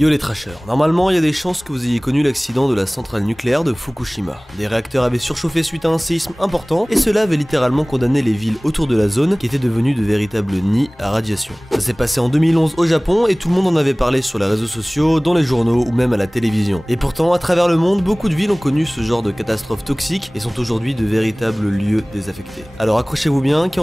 Yo les trashers, normalement il y a des chances que vous ayez connu l'accident de la centrale nucléaire de Fukushima. Des réacteurs avaient surchauffé suite à un séisme important et cela avait littéralement condamné les villes autour de la zone qui étaient devenues de véritables nids à radiation. Ça s'est passé en 2011 au Japon et tout le monde en avait parlé sur les réseaux sociaux, dans les journaux ou même à la télévision. Et pourtant à travers le monde, beaucoup de villes ont connu ce genre de catastrophes toxiques et sont aujourd'hui de véritables lieux désaffectés. Alors accrochez-vous bien car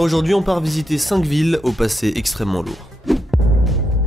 aujourd'hui on part visiter 5 villes au passé extrêmement lourd.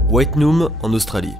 Whitenum en Australie.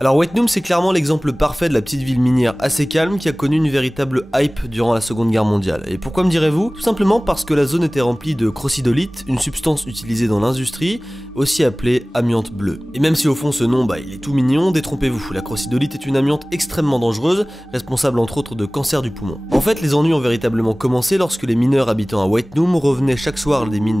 Alors Whitenum c'est clairement l'exemple parfait de la petite ville minière assez calme qui a connu une véritable hype durant la seconde guerre mondiale. Et pourquoi me direz-vous? Tout simplement parce que la zone était remplie de crocydolite, une substance utilisée dans l'industrie, aussi appelée amiante bleue. Et même si au fond ce nom bah, il est tout mignon, détrompez-vous, la crocydolite est une amiante extrêmement dangereuse, responsable entre autres de cancer du poumon. En fait les ennuis ont véritablement commencé lorsque les mineurs habitant à Whitenum revenaient chaque soir des mines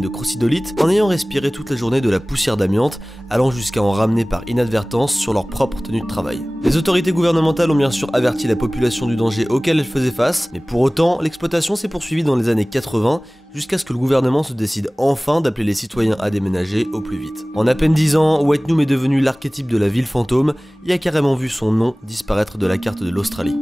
de crocydolite en ayant respiré toute la journée de la poussière d'amiante, allant jusqu'à en ramener par inadvertance sur leur propre de travail. Les autorités gouvernementales ont bien sûr averti la population du danger auquel elle faisait face, mais pour autant, l'exploitation s'est poursuivie dans les années 80 jusqu'à ce que le gouvernement se décide enfin d'appeler les citoyens à déménager au plus vite. En à peine 10 ans, Whitenum est devenu l'archétype de la ville fantôme et a carrément vu son nom disparaître de la carte de l'Australie.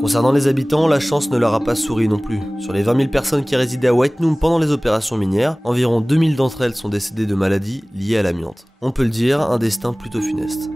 Concernant les habitants, la chance ne leur a pas souri non plus. Sur les 20 000 personnes qui résidaient à Whitenum pendant les opérations minières, environ 2000 d'entre elles sont décédées de maladies liées à l'amiante. On peut le dire, un destin plutôt funeste.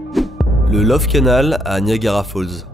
Le Love Canal à Niagara Falls.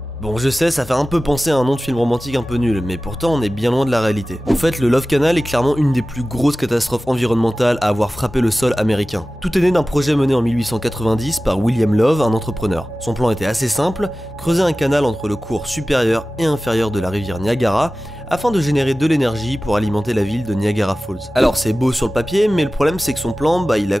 Bon, je sais, ça fait un peu penser à un nom de film romantique un peu nul, mais pourtant on est bien loin de la réalité. En fait, le Love Canal est clairement une des plus grosses catastrophes environnementales à avoir frappé le sol américain. Tout est né d'un projet mené en 1890 par William Love, un entrepreneur. Son plan était assez simple, creuser un canal entre le cours supérieur et inférieur de la rivière Niagara, afin de générer de l'énergie pour alimenter la ville de Niagara Falls. Alors c'est beau sur le papier, mais le problème c'est que son plan, bah il a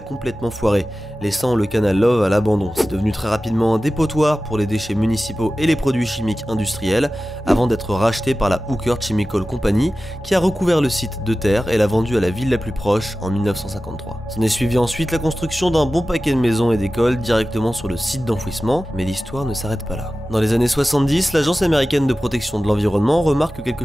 complètement foiré, laissant le canal Love à l'abandon. C'est devenu très rapidement un dépotoir pour les déchets municipaux et les produits chimiques industriels, avant d'être racheté par la Hooker Chemical Company, qui a recouvert le site de terre et l'a vendu à la ville la plus proche en 1953. S'en est suivi ensuite la construction d'un bon paquet de maisons et d'écoles directement sur le site d'enfouissement, mais l'histoire ne s'arrête pas là. Dans les années 70, l'agence américaine de protection de l'environnement remarque quelque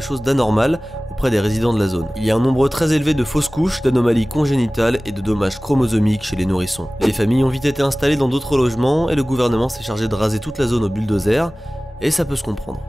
chose normal auprès des résidents de la zone. Il y a un nombre très élevé de fausses couches, d'anomalies congénitales et de dommages chromosomiques chez les nourrissons. Les familles ont vite été installées dans d'autres logements et le gouvernement s'est chargé de raser toute la zone au bulldozer, et ça peut se comprendre.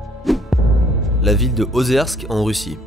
La ville de Ozersk en Russie.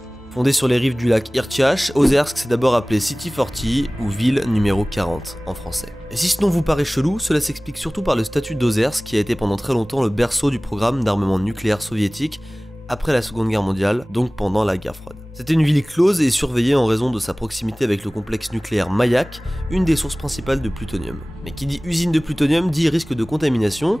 Fondée sur les rives du lac Irtyach, Ozersk s'est d'abord appelé City 40 ou ville numéro 40 en français. Et si ce nom vous paraît chelou, cela s'explique surtout par le statut d'Ozersk qui a été pendant très longtemps le berceau du programme d'armement nucléaire soviétique après la Seconde Guerre mondiale, donc pendant la guerre froide. C'était une ville close et surveillée en raison de sa proximité avec le complexe nucléaire Mayak, une des sources principales de plutonium. Mais qui dit usine de plutonium dit risque de contamination,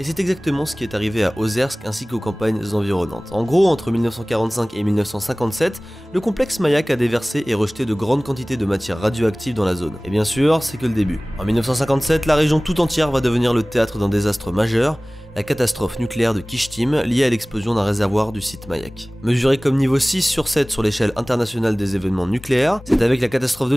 et c'est exactement ce qui est arrivé à Ozersk ainsi qu'aux campagnes environnantes. En gros, entre 1945 et 1957, le complexe Mayak a déversé et rejeté de grandes quantités de matière radioactive dans la zone. Et bien sûr, c'est que le début. En 1957, la région tout entière va devenir le théâtre d'un désastre majeur, la catastrophe nucléaire de Kishtim liée à l'explosion d'un réservoir du site Mayak. Mesuré comme niveau 6 sur 7 sur l'échelle internationale des événements nucléaires, c'est avec la catastrophe de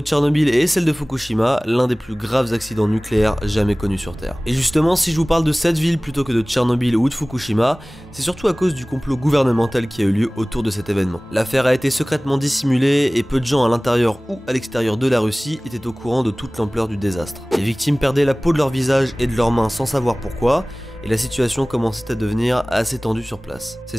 Tchernobyl et celle de Fukushima l'un des plus graves accidents nucléaires jamais connus sur Terre. Et justement, si je vous parle de cette ville plutôt que de Tchernobyl ou de Fukushima, c'est surtout à cause du complot gouvernemental qui a eu lieu autour de cet événement. L'affaire a été secrètement dissimulée et peu de gens à l'intérieur ou à l'extérieur de la Russie étaient au courant de toute l'ampleur du désastre. Les victimes perdaient la peau de leur visage et de leurs mains sans savoir pourquoi, et la situation commençait à devenir assez tendue sur place. C'est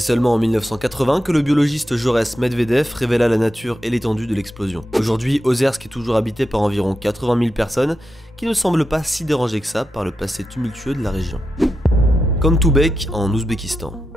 seulement en 1980 que le biologiste Jores Medvedev révéla la nature et l'étendue de l'explosion. Aujourd'hui, Ozersk est toujours habité par environ 80 000 personnes qui ne semblent pas si dérangées que ça par le passé tumultueux de la région. Kantubek en Ouzbékistan.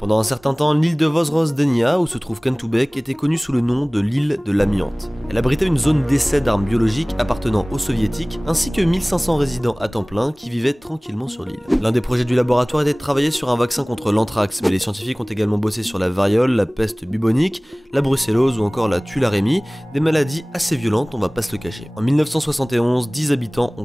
Pendant un certain temps, l'île de Vozroz-Denia, où se trouve Kentubek, était connue sous le nom de l'île de l'amiante. Elle abritait une zone d'essai d'armes biologiques appartenant aux soviétiques, ainsi que 1500 résidents à temps plein qui vivaient tranquillement sur l'île. L'un des projets du laboratoire était de travailler sur un vaccin contre l'anthrax, mais les scientifiques ont également bossé sur la variole, la peste bubonique, la brucellose ou encore la tularemie, des maladies assez violentes, on va pas se le cacher. En 1971, 10 habitants ont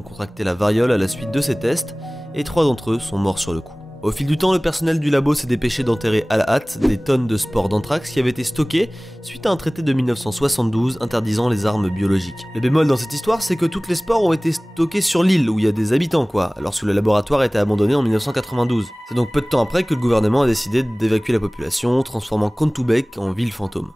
contracté la variole à la suite de ces tests, et 3 d'entre eux sont morts sur le coup. Au fil du temps, le personnel du labo s'est dépêché d'enterrer à la hâte des tonnes de spores d'anthrax qui avaient été stockées suite à un traité de 1972 interdisant les armes biologiques. Le bémol dans cette histoire, c'est que toutes les spores ont été stockées sur l'île où il y a des habitants quoi, lorsque le laboratoire a été abandonné en 1992. C'est donc peu de temps après que le gouvernement a décidé d'évacuer la population, transformant Kontubek en ville fantôme.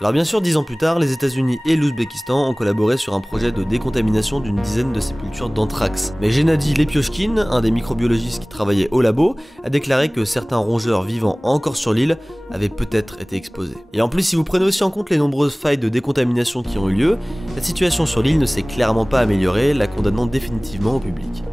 Alors bien sûr, dix ans plus tard, les États-Unis et l'Ouzbékistan ont collaboré sur un projet de décontamination d'une dizaine de sépultures d'anthrax. Mais Gennady Lepiochkin, un des microbiologistes qui travaillait au labo, a déclaré que certains rongeurs vivant encore sur l'île avaient peut-être été exposés. Et en plus, si vous prenez aussi en compte les nombreuses failles de décontamination qui ont eu lieu, la situation sur l'île ne s'est clairement pas améliorée, la condamnant définitivement au public.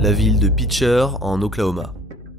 La ville de Pitcher en Oklahoma.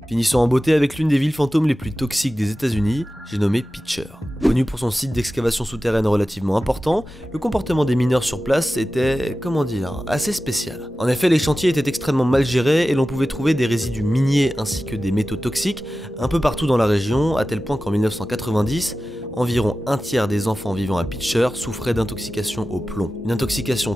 Finissons en beauté avec l'une des villes fantômes les plus toxiques des États-Unis, j'ai nommé Pitcher. Connu pour son site d'excavation souterraine relativement important, le comportement des mineurs sur place était, comment dire, assez spécial. En effet, les chantiers étaient extrêmement mal gérés et l'on pouvait trouver des résidus miniers ainsi que des métaux toxiques un peu partout dans la région, à tel point qu'en 1990, environ un tiers des enfants vivant à Pitcher souffraient d'intoxication au plomb. Une intoxication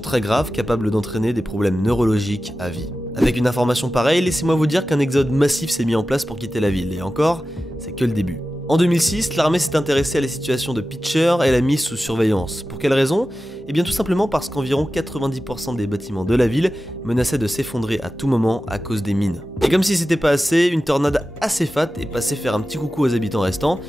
très grave capable d'entraîner des problèmes neurologiques à vie. Avec une information pareille, laissez-moi vous dire qu'un exode massif s'est mis en place pour quitter la ville, et encore, c'est que le début. En 2006, l'armée s'est intéressée à la situation de Pitcher et l'a mise sous surveillance. Pour quelle raison? Eh bien tout simplement parce qu'environ 90% des bâtiments de la ville menaçaient de s'effondrer à tout moment à cause des mines. Et comme si c'était pas assez, une tornade assez fat est passée faire un petit coucou aux habitants restants,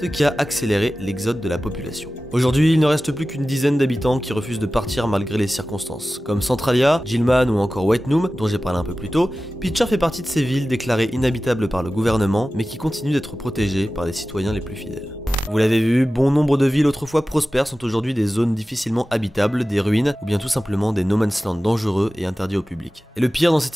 ce qui a accéléré l'exode de la population. Aujourd'hui, il ne reste plus qu'une dizaine d'habitants qui refusent de partir malgré les circonstances. Comme Centralia, Gilman ou encore Whitenoom, dont j'ai parlé un peu plus tôt, Pitcher fait partie de ces villes déclarées inhabitables par le gouvernement, mais qui continuent d'être protégées par les citoyens les plus fidèles. Vous l'avez vu, bon nombre de villes autrefois prospères sont aujourd'hui des zones difficilement habitables, des ruines, ou bien tout simplement des no man's land dangereux et interdits au public. Et le pire dans cette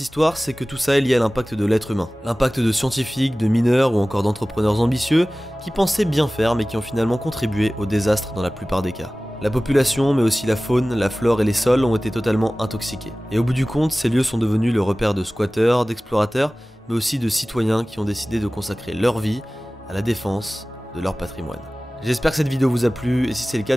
histoire, c'est que tout ça est lié à l'impact de l'être humain. L'impact de scientifiques, de mineurs ou encore d'entrepreneurs ambitieux qui pensaient bien faire mais qui ont finalement contribué au désastre dans la plupart des cas. La population, mais aussi la faune, la flore et les sols ont été totalement intoxiqués. Et au bout du compte, ces lieux sont devenus le repère de squatteurs, d'explorateurs, mais aussi de citoyens qui ont décidé de consacrer leur vie à la défense de leur patrimoine. J'espère que cette vidéo vous a plu et si c'est le cas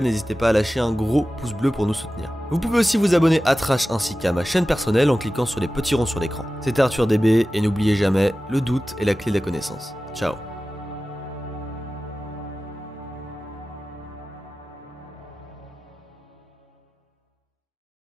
n'hésitez pas à lâcher un gros pouce bleu pour nous soutenir. Vous pouvez aussi vous abonner à Trash ainsi qu'à ma chaîne personnelle en cliquant sur les petits ronds sur l'écran. C'était Arthur DB et n'oubliez jamais, le doute est la clé de la connaissance. Ciao